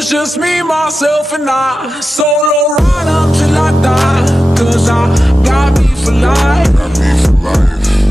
It's just me, myself, and I. Solo ride until I die Cause I got me for life.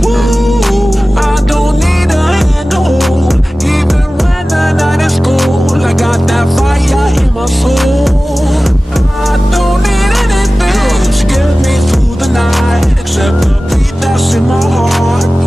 Ooh, I don't need a handhold Even when the night is cold I got that fire in my soul. I don't need anything to get me through the night Except the beat that's in my heart.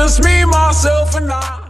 just me, myself, and I.